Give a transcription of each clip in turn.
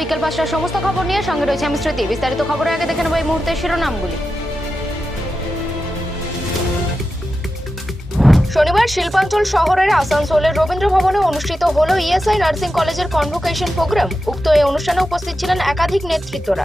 বিকেল পাঁচটার সমস্ত খবর নিয়ে সঙ্গে রয়েছে আমি স্মৃতি বিস্তারিত খবরের আগে দেখে নেব এই মুহূর্তের শিরোনামগুলি। শনিবার শিল্পাঞ্চল শহরের আসানসোলের রবীন্দ্র ভবনে অনুষ্ঠিত হল ইএসআই নার্সিং কলেজের কনভোকেশন প্রোগ্রাম। উক্ত এই অনুষ্ঠানে উপস্থিত ছিলেন একাধিক নেতৃত্বরা।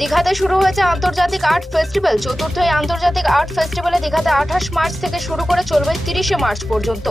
দীঘাতে শুরু হয়েছে আন্তর্জাতিক আর্ট ফেস্টিভ্যাল। চতুর্থ এই আন্তর্জাতিক আর্ট ফেস্টিভ্যালে দীঘাতে আঠাশ মার্চ থেকে শুরু করে চলবে তিরিশে মার্চ পর্যন্ত।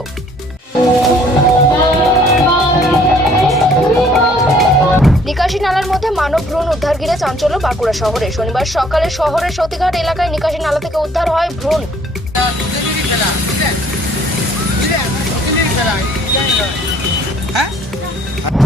নিকাশি নালার মধ্যে মানব ভ্রূণ উদ্ধার ঘিরে চাঞ্চল্য বাঁকুড়া শহরে। শনিবার সকালে শহরের সতীঘাট এলাকায় নিকাশি নালা থেকে উদ্ধার হয় ভ্রূণ।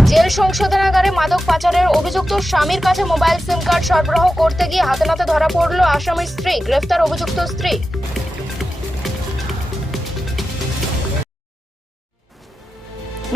জেল সংশোধনাগারে মাদক পাচারের অভিযুক্ত স্বামীর কাছে মোবাইল সিম কার্ড সরবরাহ করতে গিয়ে হাতে নাতে ধরা পড়ল আসামির স্ত্রী। গ্রেফতার অভিযুক্ত স্ত্রী।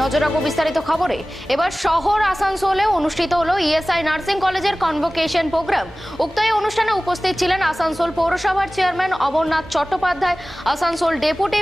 নজর রাখব বিস্তারিত খবরে। এবার শহর আসানসোলে অনুষ্ঠিত হলো ইএসআই নার্সিং কলেজের কনভোকেশন প্রোগ্রাম উক্ত এই অনুষ্ঠানে উপস্থিত ছিলেন আসানসোল পৌরসভার chairman Amarnath Chattopadhyay, Asansol deputy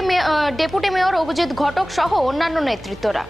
deputy mayor Abhijit Ghatak সহ অন্যান্য নেতৃত্বরা।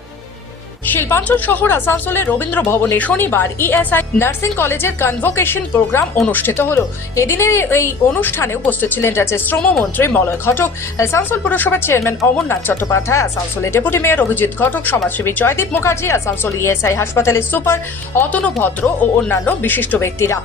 শিল্পাঞ্চল শহর আসানসোলের রবীন্দ্র ভবনে শনিবার ইএসআই নার্সিং কলেজের কনভোকেশন প্রোগ্রাম অনুষ্ঠিত হলো। এদিনের এই অনুষ্ঠানে উপস্থিত ছিলেন রাজ্যের শ্রমমন্ত্রী মলয় ঘটক, আসানসোল পুরসভার চেয়ারম্যান অমরনাথ চট্টোপাধ্যায় আসানসোলের ডেপুটি মেয়র অভিজিৎ ঘটক, সমাজসেবী জয়দীপ মুখার্জি, আসানসোল ইএসআই হাসপাতালের সুপার অতনু ভদ্র ও অন্যান্য বিশিষ্ট ব্যক্তিরা।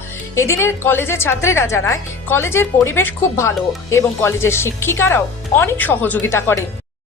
এদিনের কলেজের ছাত্রীরা জানায়, কলেজের পরিবেশ খুব ভালো এবং কলেজের শিক্ষিকারাও অনেক সহযোগিতা করে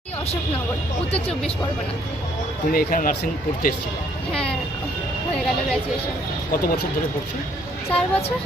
অশোকনগর, উত্তর চব্বিশ পরগনা। তুমি এখানে নার্সিং পড়তে এসেছিলে হ্যাঁ হয়ে গেল গ্র্যাজুয়েশন কত বছর ধরে পড়ছো? চার বছর।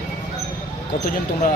কতজন তোমরা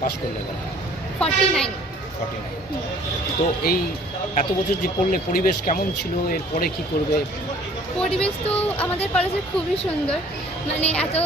পাস করলে ফর্টি নাইন ফর্টি নাইন তো এই এত বছর যে পড়লে পরিবেশ কেমন ছিল? এরপরে কি করবে? পরিবেশ তো আমাদের কলেজে খুবই সুন্দর। মানে এত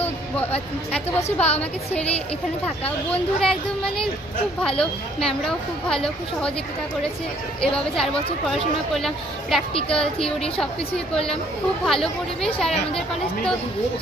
এত বছর বাবা মাকে ছেড়ে এখানে থাকা বন্ধুরা একদম মানে খুব ভালো ম্যামরাও খুব ভালো খুব সহযোগিতা করেছে। এভাবে চার বছর পড়াশোনা করলাম প্র্যাকটিক্যাল থিওরি সব কিছুই করলাম। খুব ভালো পরিবেশ আর আমাদের কলেজ তো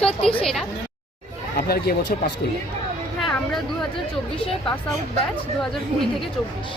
সত্যি সেরা। আপনারা কি এবছর পাস করলে হ্যাঁ আমরা দু হাজার চব্বিশে পাস আউট ব্যাচ দু হাজার কুড়ি থেকে চব্বিশ।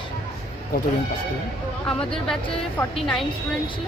কতজন পাস করলেন আমাদের ব্যাচে ফর্টি নাইন স্টুডেন্ট ছিল।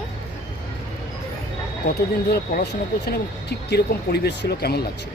কতদিন ধরে পড়াশোনা করছেন এবং ঠিক কীরকম পরিবেশ ছিল কেমন লাগছিল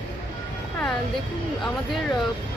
হ্যাঁ দেখুন আমাদের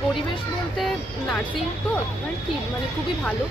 পরিবেশ বলতে নার্সিং তো মানে কি মানে খুবই ভালো।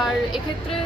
আর এক্ষেত্রে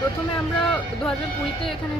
প্রথমে আমরা দু হাজার কুড়িতে এখানে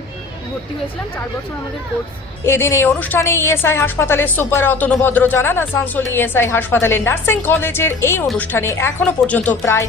ভর্তি হয়েছিলাম। চার বছর আমাদের কোর্স এদিন এই অনুষ্ঠানে ইএসআই হাসপাতালের সুপার অতনু ভদ্র জানান, আসানসোল ইএসআই হাসপাতালের নার্সিং কলেজের এই অনুষ্ঠানে এখনও পর্যন্ত প্রায়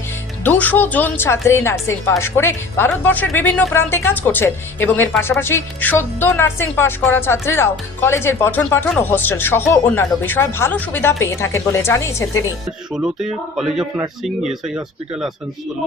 দুশো জন ছাত্রী নার্সিং পাশ করে ভারতবর্ষের বিভিন্ন প্রান্তে কাজ করছেন এবং এর পাশাপাশি সদ্য নার্সিং পাশ করা ছাত্রীরাও কলেজের পঠন পাঠন ও হোস্টেল সহ অন্যান্য বিষয়ে ভালো সুবিধা পেয়ে থাকেন বলে জানিয়েছেন তিনি। ষোলোতে college of nursing SI hospital, Asansol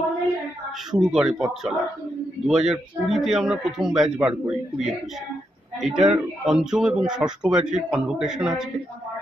শুরু করে পথ চলা। দু হাজার কুড়িতে আমরা প্রথম ব্যাচ বার করি কুড়ি একুশে। এটার পঞ্চম এবং ষষ্ঠ ব্যাচের কনভোকেশন আছে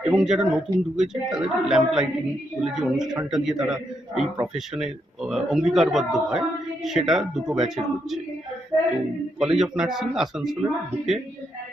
এবং যারা নতুন ঢুকেছে, তাদের ল্যাম্প লাইটিং বলে যে অনুষ্ঠানটা দিয়ে তারা এই প্রফেশনে অঙ্গীকারবদ্ধ হয়, সেটা দুটো ব্যাচের হচ্ছে। তো কলেজ অফ নার্সিং আসানসোলের বুকে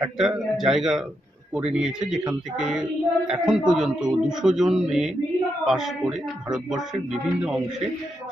একটা জায়গা করে নিয়েছে, যেখান থেকে এখন পর্যন্ত দুশো জন মেয়ে পাশ করে ভারতবর্ষের বিভিন্ন অংশে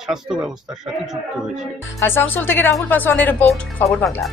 স্বাস্থ্য ব্যবস্থার সাথে যুক্ত হয়েছে। আসানসোল থেকে রাহুল পাসওয়ানের রিপোর্ট, খবর বাংলা।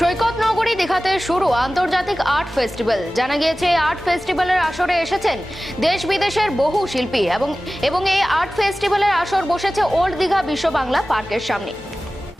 সৈকত নগরী দীঘাতে শুরু আন্তর্জাতিক আর্ট ফেস্টিভ্যাল। জানা গিয়েছে আর্ট ফেস্টিভ্যালের আসরে এসেছেন দেশ বিদেশের বহু শিল্পী এবং এবং এই আর্ট ফেস্টিভ্যালের আসর বসেছে ওল্ড দীঘা বিশ্ব বাংলা পার্কের সামনে।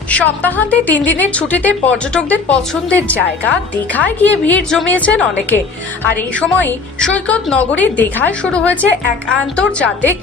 সপ্তাহান্তে তিন দিনের ছুটিতে পর্যটকদের পছন্দের জায়গা দীঘায় গিয়ে ভিড় জমিয়েছেন অনেকে। আর এই সময়ই সৈকত নগরী দীঘায় শুরু হয়েছে এক আন্তর্জাতিক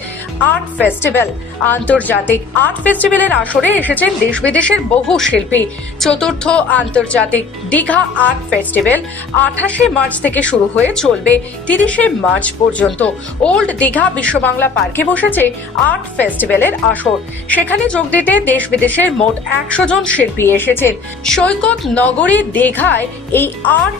আর্ট ফেস্টিভ্যাল। আন্তর্জাতিক আর্ট ফেস্টিভ্যালের আসরে এসেছেন দেশ বিদেশের বহু শিল্পী। চতুর্থ আন্তর্জাতিক দীঘা আর্ট ফেস্টিভ্যাল আঠাশে মার্চ থেকে শুরু হয়ে চলবে তিরিশে মার্চ পর্যন্ত। ওল্ড দীঘা বিশ্ব বাংলা পার্কে বসেছে আর্ট ফেস্টিভ্যালের আসর। সেখানে যোগ দিতে দেশ বিদেশের মোট একশো জন শিল্পী এসেছেন সৈকত নগরী দীঘায় এই আর্ট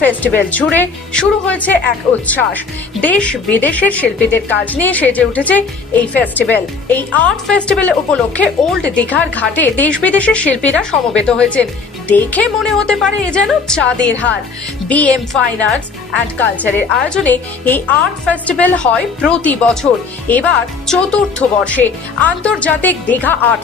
ফেস্টিভ্যাল জুড়ে শুরু হয়েছে এক উচ্ছ্বাস। দেশ বিদেশের শিল্পীদের কাজ নিয়ে সেজে উঠেছে এই ফেস্টিভ্যাল। এই আর্ট ফেস্টিভ্যাল উপলক্ষে ওল্ড দীঘার ঘাটে দেশ বিদেশের শিল্পীরা সমবেত হয়েছেন। দেখে মনে হতে পারে এ যেন চাঁদের হাট। বিএম ফাইন আর্টস অ্যান্ড কালচারের আয়োজনে এই আর্ট ফেস্টিভ্যাল হয় প্রতি বছর। এবার চতুর্থ বর্ষে আন্তর্জাতিক দীঘা আর্ট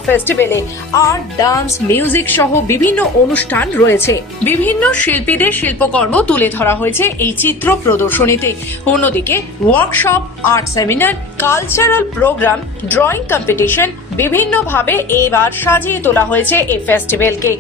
ফেস্টিভ্যালে আর্ট ডান্স মিউজিক সহ বিভিন্ন অনুষ্ঠান রয়েছে। বিভিন্ন শিল্পীদের শিল্পকর্ম তুলে ধরা হয়েছে এই চিত্র প্রদর্শনীতে। অন্যদিকে workshop art seminar cultural programme drawing competition বিভিন্নভাবে এবার সাজিয়ে তোলা হয়েছে এই ফেস্টিভ্যালকে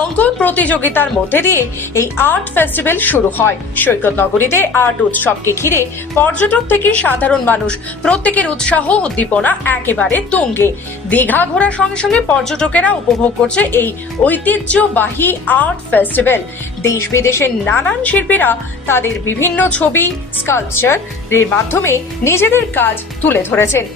অঙ্কন প্রতিযোগিতার মধ্যে দিয়ে এই আর্ট ফেস্টিভ্যাল শুরু হয়। সৈকত নগরীতে আর্ট উৎসবকে ঘিরে পর্যটক থেকে সাধারণ মানুষ প্রত্যেকের উৎসাহ উদ্দীপনা একেবারে তুঙ্গে। দীঘা ঘোরার সঙ্গে সঙ্গে পর্যটকেরা উপভোগ করছে এই ঐতিহ্যবাহী আর্ট ফেস্টিভ্যাল। দেশ বিদেশের নানান শিল্পীরা তাদের বিভিন্ন ছবি স্কাল্পচার এর মাধ্যমে নিজেদের কাজ তুলে ধরেছেন।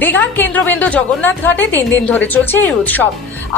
দীঘার কেন্দ্রবিন্দু জগন্নাথ ঘাটে তিন দিন ধরে চলছে এই উৎসব।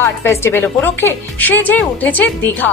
আর্ট ফেস্টিভ্যাল উপলক্ষে সেজে উঠেছে দীঘা।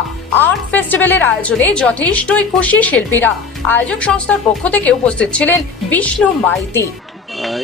আর্ট ফেস্টিভ্যালের আয়োজনে যথেষ্টই খুশি শিল্পীরা। আয়োজক সংস্থার পক্ষ থেকে উপস্থিত ছিলেন বিষ্ণু মাইতি।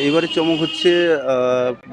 এবারে চমক হচ্ছে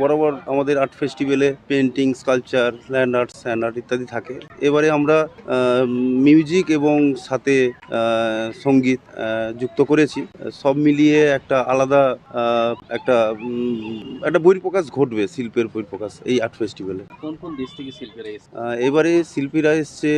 বরাবর আমাদের আর্ট ফেস্টিভ্যালে painting sculpture land art sand art ইত্যাদি থাকে। এবারে আমরা মিউজিক এবং সাথে সংগীত যুক্ত করেছি। সব মিলিয়ে একটা আলাদা একটা একটা বহির্প্রকাশ ঘটবে শিল্পের বহির্প্রকাশ এই আর্ট ফেস্টিভ্যালে। কোন কোন দেশ থেকে শিল্পীরা এবারে শিল্পীরা এসছে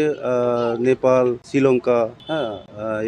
নেপাল শ্রীলঙ্কা হ্যাঁ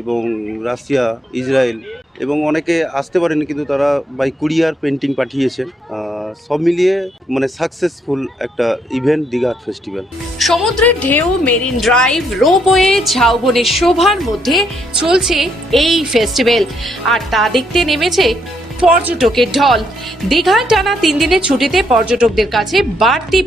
এবং রাশিয়া ইসরায়েল। এবং অনেকে আসতে পারেনি কিন্তু তারা বাই কুরিয়ার পেন্টিং পাঠিয়েছেন আহ, সব মিলিয়ে মানে সাকসেসফুল একটা ইভেন্ট দীঘা ফেস্টিভ্যাল সমুদ্রের ঢেউ মেরিন ড্রাইভ রোপওয়ে ঝাউবনের শোভার মধ্যে চলছে এই ফেস্টিভ্যাল আর তা দেখতে নেমেছে পর্যটকের ঢল। দীঘায় টানা তিন দিনের ছুটিতে পর্যটকদের কাছে বাড়তি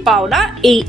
পাওনা এই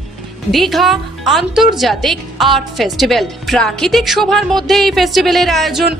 দীঘা আন্তর্জাতিক আর্ট ফেস্টিভ্যাল। প্রাকৃতিক শোভার মধ্যে এই ফেস্টিভ্যালের আয়োজন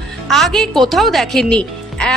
আগে কোথাও দেখেননি।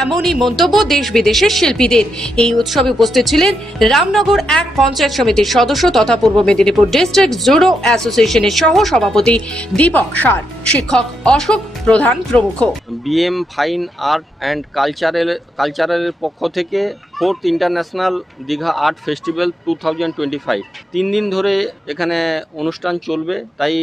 এমনই মন্তব্য দেশ বিদেশের শিল্পীদের। এই উৎসবে উপস্থিত ছিলেন রামনগর এক পঞ্চায়েত সমিতির সদস্য তথা পূর্ব মেদিনীপুর ডিস্ট্রিক্ট জুডো অ্যাসোসিয়েশনের সহ সভাপতি দীপক সার। শিক্ষক অশোক প্রধান প্রমুখ। BM fine art and cultural কালচারালের পক্ষ থেকে fourth international Digha art festival two thousand twenty five. তিন দিন ধরে এখানে অনুষ্ঠান চলবে, তাই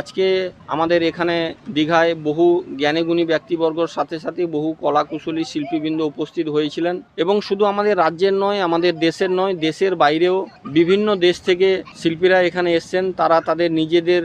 আজকে আমাদের এখানে দীঘায় বহু জ্ঞানীগুণী ব্যক্তিবর্গর সাথে সাথে বহু কলাকুশলী শিল্পীবৃন্দ উপস্থিত হয়েছিলেন এবং শুধু আমাদের রাজ্যের নয়, আমাদের দেশের নয়, দেশের বাইরেও বিভিন্ন দেশ থেকে শিল্পীরা এখানে এসছেন। তারা তাদের নিজেদের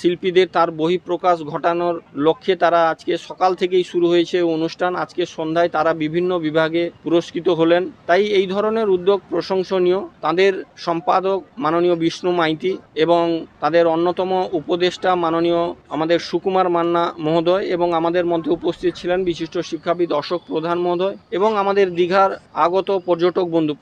শিল্পীদের তার বহিঃপ্রকাশ ঘটানোর লক্ষ্যে তারা আজকে সকাল থেকেই শুরু হয়েছে অনুষ্ঠান। আজকে সন্ধ্যায় তারা বিভিন্ন বিভাগে পুরস্কৃত হলেন। তাই এই ধরনের উদ্যোগ প্রশংসনীয়। তাদের সম্পাদক মাননীয় বিষ্ণু মাইতি এবং তাদের অন্যতম উপদেষ্টা মাননীয় আমাদের সুকুমার মান্না মহোদয় এবং আমাদের মধ্যে উপস্থিত ছিলেন বিশিষ্ট শিক্ষাবিদ অশোক প্রধান মহোদয় এবং আমাদের দীঘার আগত পর্যটক বন্ধু।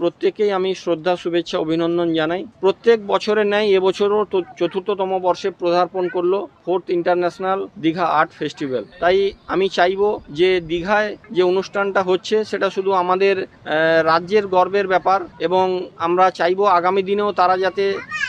প্রত্যেকেই আমি শ্রদ্ধা, শুভেচ্ছা, অভিনন্দন জানাই। প্রত্যেক বছরের ন্যায় এবছরও চতুর্থতম বর্ষে পদার্পণ করল fourth international Digha art festival. তাই আমি চাইব যে দীঘায় যে অনুষ্ঠানটা হচ্ছে সেটা শুধু আমাদের আহ, রাজ্যের গর্বের ব্যাপার এবং আমরা চাইব আগামী দিনেও তারা যাতে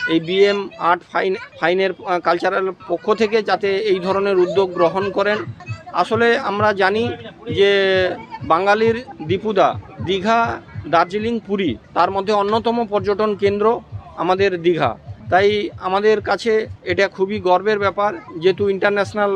এই বিএম আর্ট ফাইন ফাইনের কালচারাল পক্ষ থেকে যাতে এই ধরনের উদ্যোগ গ্রহণ করেন। আসলে আমরা জানি যে বাঙালির দীপুদা দীঘা দার্জিলিং পুরী তার মধ্যে অন্যতম পর্যটন কেন্দ্র আমাদের দীঘা। তাই আমাদের কাছে এটা খুবই গর্বের ব্যাপার, যেহেতু ইন্টারন্যাশনাল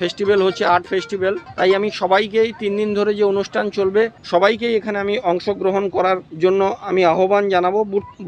ফেস্টিভ্যাল হচ্ছে আর্ট ফেস্টিভ্যাল তাই আমি সবাইকেই তিন দিন ধরে যে অনুষ্ঠান চলবে, সবাইকেই এখানে আমি অংশগ্রহণ করার জন্য আমি আহ্বান জানাব।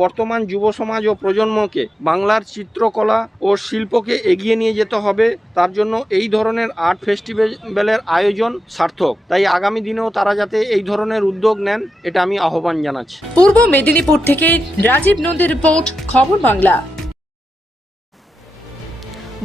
বর্তমান যুব সমাজ ও প্রজন্মকে বাংলার চিত্রকলা ও শিল্পকে এগিয়ে নিয়ে যেতে হবে, তার জন্য এই ধরনের আর্ট ফেস্টিভ্যালের আয়োজন সার্থক। তাই আগামী দিনেও তারা যাতে এই ধরনের উদ্যোগ নেন, এটা আমি আহ্বান জানাচ্ছি। পূর্ব মেদিনীপুর থেকে রাজীব নন্দীর রিপোর্ট, খবর বাংলা।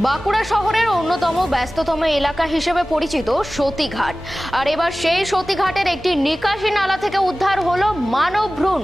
বাঁকুড়া শহরের অন্যতম ব্যস্ততম এলাকা হিসেবে পরিচিত সতীঘাট। আর এবার সেই সতীঘাটের একটি নিকাশি নালা থেকে উদ্ধার হলো মানব ভ্রূণ,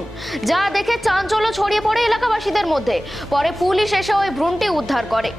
যা দেখে চাঞ্চল্য ছড়িয়ে পড়ে এলাকাবাসীদের মধ্যে। পরে পুলিশ এসে ওই ভ্রূণটি উদ্ধার করে।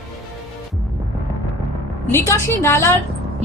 নিকাশি নালার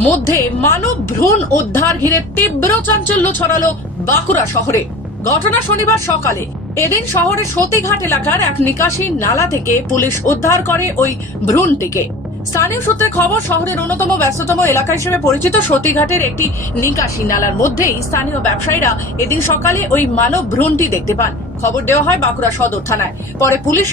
মধ্যে মানব ভ্রূণ উদ্ধার ঘিরে তীব্র চাঞ্চল্য ছড়ালো বাঁকুড়া শহরে। ঘটনা শনিবার সকালে। এদিন শহরের সতীঘাট এলাকার এক নিকাশি নালা থেকে পুলিশ উদ্ধার করে ওই ভ্রূণটিকে। স্থানীয় সূত্রে খবর, শহরের অন্যতম ব্যস্ততম এলাকা হিসেবে পরিচিত সতীঘাটের একটি নিকাশি নালার মধ্যেই স্থানীয় ব্যবসায়ীরা এদিন সকালে ওই মানব ভ্রণটি দেখতে পান। খবর দেওয়া হয় বাঁকুড়া সদর থানায়। পরে পুলিশ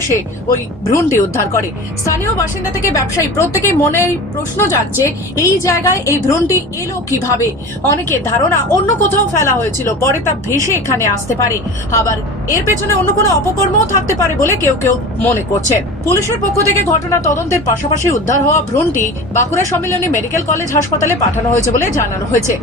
এসে ওই ভ্রূণটি উদ্ধার করে। স্থানীয় বাসিন্দা থেকে ব্যবসায়ী প্রত্যেকেই মনে প্রশ্ন জাগছে, এই জায়গায় এই ভ্রূণটি এলো কীভাবে? অনেকের ধারণা অন্য কোথাও ফেলা হয়েছিল, পরে তা ভেসে এখানে আসতে পারে। আবার এর পেছনে অন্য কোনো অপকর্মও থাকতে পারে বলে কেউ কেউ মনে করছেন। পুলিশের পক্ষ থেকে ঘটনা তদন্তের পাশাপাশি উদ্ধার হওয়া ভ্রূণটি বাঁকুড়া সম্মিলনী মেডিকেল কলেজ হাসপাতালে পাঠানো হয়েছে বলে জানানো হয়েছে।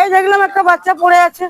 এই দেখলাম একটা বাচ্চা পড়ে আছে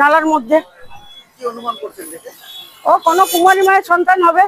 নালার মধ্যে। ও কোনো কুমারী মায়ের সন্তান হবে।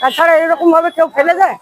তাছাড়া এরকম ভাবে কেউ ফেলে দেয়?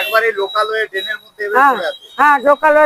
একবারে লোকাল হয়ে ড্রেনের মধ্যে হ্যাঁ হ্যাঁ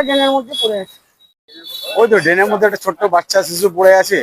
ড্রেনের মধ্যে পড়ে আছে। ওই তো ড্রেনের মধ্যে একটা ছোট্ট বাচ্চা শিশু পড়ে আছে।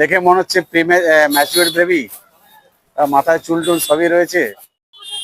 দেখে মনে হচ্ছে প্রেমে ম্যাচুয়ার বেবি মাথায় চুল টুল সবই রয়েছে।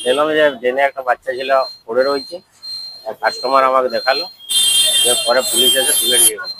দেখলাম যে ড্রেনে একটা বাচ্চা ছিল পড়ে রয়েছে। কাস্টমার আমাকে দেখাল। পরে পুলিশ এসে তুলে নিয়ে গেল।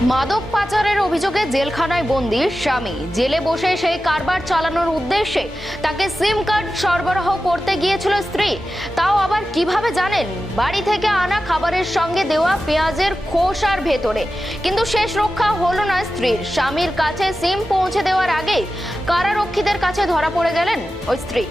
মাদক পাচারের অভিযোগে জেলখানায় বন্দি স্বামী। জেলে বসে সেই কারবার চালানোর উদ্দেশ্যে তাকে সিম কার্ড সরবরাহ করতে গিয়েছিল স্ত্রী। তাও আবার কীভাবে জানেন? বাড়ি থেকে আনা খাবারের সঙ্গে দেওয়া পেঁয়াজের খোসার ভেতরে। কিন্তু শেষ রক্ষা হলো না স্ত্রীর। স্বামীর কাছে সিম পৌঁছে দেওয়ার আগে কারারক্ষীদের কাছে ধরা পড়ে গেলেন ওই স্ত্রী।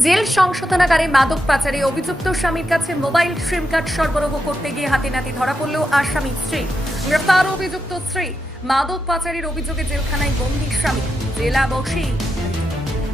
জেল সংশোধনাগারে মাদক পাচারে অভিযুক্ত স্বামীর কাছে মোবাইল, সিম কার্ড সরবরাহ করতে গিয়ে হাতে নাতে ধরা পড়ল আসামি স্ত্রী। গ্রেফতার অভিযুক্ত স্ত্রী। মাদক পাচারের অভিযোগে জেলখানায় বন্দি স্বামী। জেলা বসেই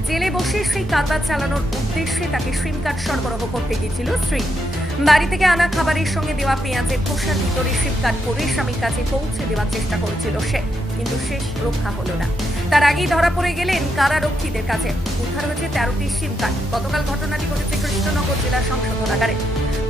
জেলে বসে সেই কারবার চালানোর উদ্দেশ্যে তাকে সিম কার্ড সরবরাহ করতে গিয়েছিল স্ত্রী। বাড়ি থেকে আনা খাবারের সঙ্গে দেওয়া পেঁয়াজের খোসার ভিতরে সিম কার্ড করে স্বামীর কাছে পৌঁছে দেওয়ার চেষ্টা করেছিল সে। কিন্তু শেষ রক্ষা হলো না। তার আগেই ধরা পড়ে গেলেন কারারক্ষীদের কাছে। উদ্ধার হয়েছে তেরোটি সিম কার্ড। গতকাল ঘটনাটি ঘটেছে কৃষ্ণনগর জেলা সংশোধনাগারে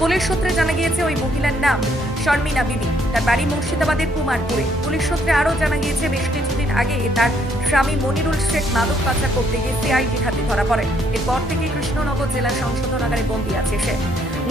পুলিশ সূত্রে জানা গিয়েছে, ওই মহিলার নাম শর্মিনা বিবি। তার বাড়ি মুর্শিদাবাদের কুমারপুরে। পুলিশ সূত্রে আরও জানা গিয়েছে, বেশ কিছুদিন আগে তার স্বামী মনিরুল শেখ মাদক পাচার করতে গিয়ে সিআইডির হাতে ধরা পড়ে। এরপর থেকে কৃষ্ণনগর জেলা সংশোধনাগারে বন্দী আছে সে।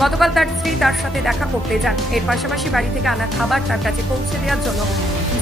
গতকাল তার স্ত্রী তার সাথে দেখা করতে যান। এর পাশাপাশি বাড়ি থেকে আনা খাবার তার কাছে পৌঁছে দেওয়ার জন্য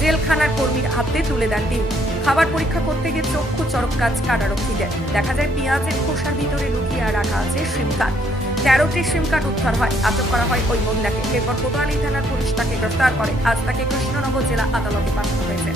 জেলখানার কর্মীর হাতে তুলে দেন তিনি। খাবার পরীক্ষা করতে গিয়ে চক্ষু চরক কাজ কারারক্ষীদের দেখা যায় পেঁয়াজের খোসার ভিতরে লুকিয়ে রাখা আছে সিম কার্ড। তেরোটি সিম কার্ড উদ্ধার হয়। আটক করা হয় ওই মহিলাকে। এরপর কোতোয়ালি থানার পুলিশ তাকে গ্রেফতার করে। আজ তাকে কৃষ্ণনগর জেলা আদালতে পাঠানো হয়েছে।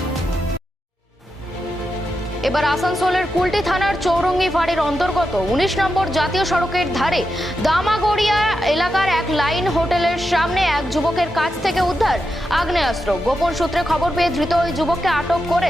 এবার আসানসোলের কুলটি থানার চৌরঙ্গি ফাঁড়ির অন্তর্গত উনিশ নম্বর জাতীয় সড়কের ধারে দামাগড়িয়া এলাকার এক লাইন হোটেলের সামনে এক যুবকের কাছ থেকে উদ্ধার আগ্নেয়াস্ত্র। গোপন সূত্রে খবর পেয়ে ধৃত ওই যুবককে আটক করে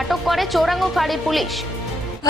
আটক করে চৌরাঙ্গ ফাঁড়ির পুলিশ।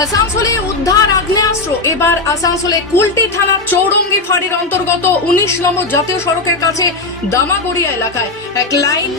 আসানসোলে উদ্ধার আগ্নেয়াস্ত্র। এবার আসানসোলে কুলটি থানার চৌরঙ্গি ফাঁড়ির অন্তর্গত উনিশ নম্বর জাতীয় সড়কের কাছে দামাগড়িয়া এলাকায় এক লাইন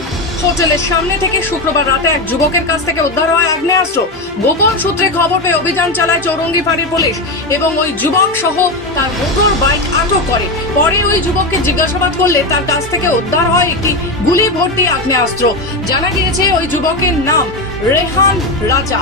হোটেলের সামনে থেকে শুক্রবার রাতে এক যুবকের কাছ থেকে উদ্ধার হয় আগ্নেয়াস্ত্র। গোপন সূত্রে খবর পেয়ে অভিযান চালায় চৌরঙ্গি ফাঁড়ির পুলিশ এবং ওই যুবক সহ তার মোটর বাইক আটক করে। পরে ওই যুবককে জিজ্ঞাসাবাদ করলে তার কাছ থেকে উদ্ধার হয় একটি গুলি ভর্তি আগ্নেয়াস্ত্র। জানা গিয়েছে, ওই যুবকের নাম রেহান রাজা।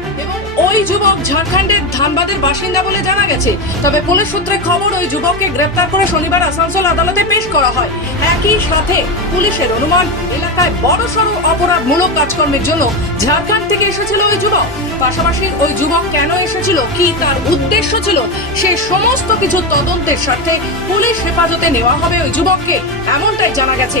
ওই যুবক ঝাড়খণ্ডের ধানবাদের বাসিন্দা বলে জানা গেছে। তবে পুলিশ সূত্রে খবর, ওই যুবককে গ্রেপ্তার করে শনিবার আসানসোল আদালতে পেশ করা হয়। একই সাথে পুলিশের অনুমান, এলাকায় বড় বড়সড় অপরাধমূলক কাজকর্মের জন্য ঝাড়খণ্ড থেকে এসেছিল ওই যুবক। পাশাপাশি ওই যুবক কেন এসেছিল, কি তার উদ্দেশ্য ছিল, সে সমস্ত কিছু তদন্তের স্বার্থে পুলিশ হেফাজতে নেওয়া হবে ওই যুবককে, এমনটাই জানা গেছে।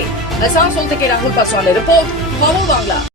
আসানসোল থেকে রাহুল পাসওয়ানের রিপোর্ট, খবর বাংলা।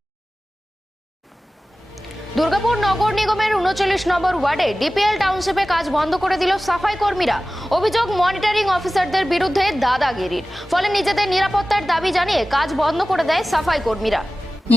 দুর্গাপুর নগর নিগমের উনচল্লিশ নম্বর ওয়ার্ডে ডিপিএল টাউনশিপে কাজ বন্ধ করে দিল সাফাই কর্মীরা। অভিযোগ, মনিটরিং অফিসারদের বিরুদ্ধে দাদাগিরির। ফলে নিজেদের নিরাপত্তার দাবি জানিয়ে কাজ বন্ধ করে দেয় সাফাই কর্মীরা।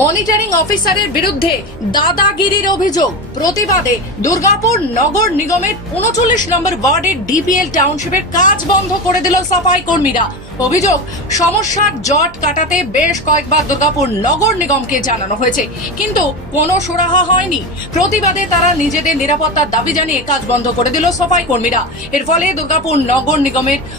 মনিটরিং অফিসারের বিরুদ্ধে দাদাগিরির অভিযোগ। প্রতিবাদে দুর্গাপুর নগর নিগমের উনচল্লিশ নম্বর ওয়ার্ডের ডিপিএল টাউনশিপের কাজ বন্ধ করে দিল সাফাই কর্মীরা। অভিযোগ, সমস্যার জট কাটাতে বেশ কয়েকবার দুর্গাপুর নগর নিগমকে জানানো হয়েছে। কিন্তু কোনো সুরাহা হয়নি। প্রতিবাদে তারা নিজেদের নিরাপত্তার দাবি জানিয়ে কাজ বন্ধ করে দিল সাফাই কর্মীরা। এর ফলে দুর্গাপুর নগর নিগমের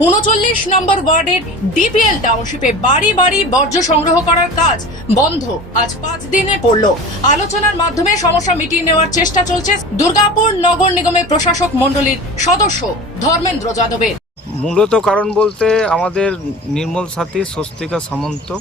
উনচল্লিশ নম্বর ওয়ার্ডের ডিপিএল টাউনশিপে বাড়ি বাড়ি বর্জ্য সংগ্রহ করার কাজ বন্ধ। আজ পাঁচ দিনে পড়ল। আলোচনার মাধ্যমে সমস্যা মিটিয়ে নেওয়ার চেষ্টা চলছে দুর্গাপুর নগর নিগমের প্রশাসক মণ্ডলীর সদস্য ধর্মেন্দ্র যাদবের। মূলত কারণ বলতে আমাদের নির্মল সাথী, স্বস্তিকা সামন্ত,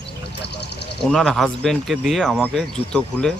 ওনার হাজব্যান্ডকে দিয়ে আমাকে জুতো খুলে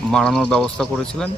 মারানোর ব্যবস্থা করেছিলেন,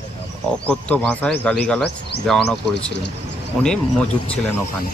অকথ্য ভাষায় গালিগালাজ দেওয়ানো করেছিলেন। উনি মজুদ ছিলেন ওখানে।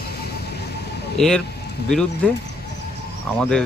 এর বিরুদ্ধে আমাদের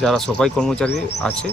যারা সবাই কর্মচারী আছে,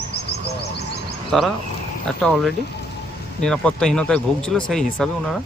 তারা একটা অলরেডি নিরাপত্তাহীনতায় ভুগছিল, সেই হিসাবে ওনারা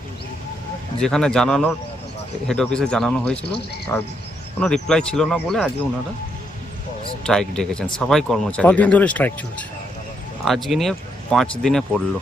যেখানে জানানোর হেড অফিসে জানানো হয়েছিল। তার কোনো রিপ্লাই ছিল না বলে আজকে ওনারা স্ট্রাইক ডেকেছেন। সবাই কর্মচারী ধরে স্ট্রাইক চলছে? আজকে নিয়ে পাঁচ দিনে পড়ল।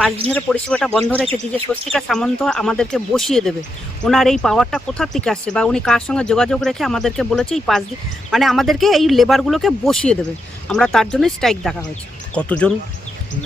পাঁচ দিনের পরিষেবাটা বন্ধ রেখেছি যে স্বস্তিকা সামন্ত আমাদেরকে বসিয়ে দেবে। ওনার এই পাওয়ারটা কোথা থেকে আসছে বা উনি কার সঙ্গে যোগাযোগ রেখে আমাদেরকে বলেছে এই পাঁচ দিন মানে আমাদেরকে এই লেবারগুলোকে বসিয়ে দেবে। আমরা তার জন্য স্ট্রাইক দেখা হয়েছে। কতজন?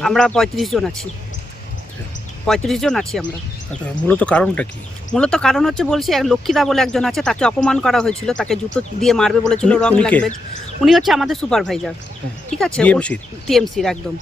আমরা পঁয়ত্রিশ জন আছি। পঁয়ত্রিশ জন আছি আমরা। মূলত কারণটা কি? মূলত কারণ হচ্ছে বলছি এক লক্ষ্মীদা বলে একজন আছে তাকে অপমান করা হয়েছিল তাকে জুতো দিয়ে মারবে বলেছিল রং? ল্যাঙ্গুয়েজ উনি হচ্ছে আমাদের সুপারভাইজার ঠিক আছে? টিএমসির একদম।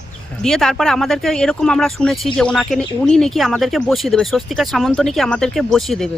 দিয়ে তারপরে আমাদেরকে এরকম আমরা শুনেছি যে ওনাকে উনি নাকি আমাদেরকে বসিয়ে দেবে স্বস্তিকা সামন্ত নাকি আমাদেরকে বসিয়ে দেবে।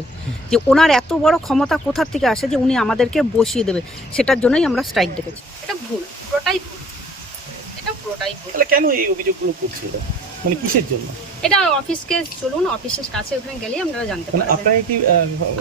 যে ওনার এত বড় ক্ষমতা কোথার থেকে আসে যে উনি আমাদেরকে বসিয়ে দেবে সেটার জন্যই আমরা স্ট্রাইক ডেকেছি। এটা ভুল পুরোটাই ভুল। এটা পুরোটাই ভুল। তাহলে কেন এই অভিযোগগুলো করছিল? মানে কিসের জন্য? এটা অফিসকে চলুন অফিসের কাছে ওখানে গেলেই আপনারা জানতে মানে পারবেন। আপনাকে কি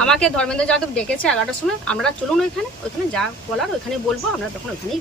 আমাকে ধর্মেন্দ্র যাদব ডেকেছে এগারোটার সময় আমরা চলুন ওইখানে ওইখানে যা বলার ওইখানে বলব আমরা তখন ওইখানেই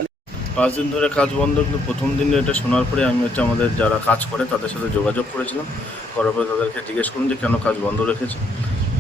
পাঁচ দিন ধরে কাজ বন্ধ কিন্তু প্রথম দিনে এটা শোনার পরে আমি হচ্ছে আমাদের যারা কাজ করে তাদের সাথে যোগাযোগ করেছিলাম। করার পরে তাদেরকে জিজ্ঞেস করুন যে কেন কাজ বন্ধ রেখেছে?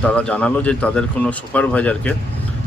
তারা জানালো যে তাদের কোনো সুপারভাইজারকে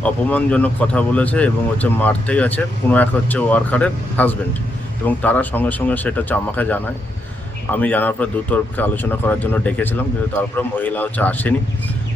অপমানজনক কথা বলেছে এবং হচ্ছে মারতে গেছে কোনো এক হচ্ছে ওয়ার্কারের হাজব্যান্ড এবং তারা সঙ্গে সঙ্গে সেটা হচ্ছে আমাকে জানায়। আমি জানার পর দু তরফকে আলোচনা করার জন্য ডেকেছিলাম, কিন্তু তারপরে মহিলা হচ্ছে আসেনি।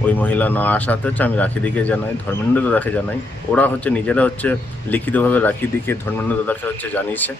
ওই মহিলা না আসাতে হচ্ছে আমি রাখিদিকে জানাই, ধর্মেন্দ্র দাদাকে জানাই। ওরা হচ্ছে নিজেরা হচ্ছে লিখিতভাবে রাখিদিকে, ধর্মেন্দ্র দাদাকে হচ্ছে জানিয়েছে।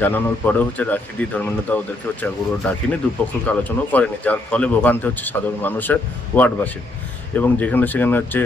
জানানোর পরেও হচ্ছে রাখি রাখিদি, ধর্মেন্দ্র দাদা ওদেরকে হচ্ছে এগুলো ডাকিনি, দুপক্ষকে আলোচনাও করেনি, যার ফলে ভোগান্তি হচ্ছে সাধারণ মানুষের ওয়ার্ডবাসীর। এবং যেখানে সেখানে হচ্ছে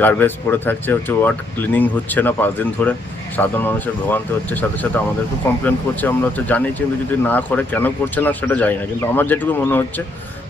গার্বেজ পড়ে থাকছে, হচ্ছে ওয়ার্ড ক্লিনিং হচ্ছে না পাঁচ দিন ধরে। সাধারণ মানুষের ভোগান্তি হচ্ছে, সাথে সাথে আমাদেরকে কমপ্লেন করছে। আমরা হচ্ছে জানিয়েছি কিন্তু যদি না করে কেন করছে না, সেটা জানি না। কিন্তু আমার যেটুকু মনে হচ্ছে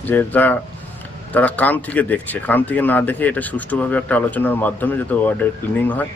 যে এটা তারা কান থেকে দেখছে। কান থেকে না দেখে এটা সুষ্ঠুভাবে একটা আলোচনার মাধ্যমে যাতে ওয়ার্ডের ক্লিনিং হয়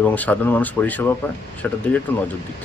এবং সাধারণ মানুষ পরিষেবা পায়, সেটার দিকে একটু নজর দিক।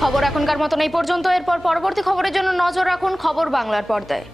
খবর এখনকার মতন এই পর্যন্ত। এরপর পরবর্তী খবরের জন্য নজর রাখুন খবর বাংলার পর্দায়।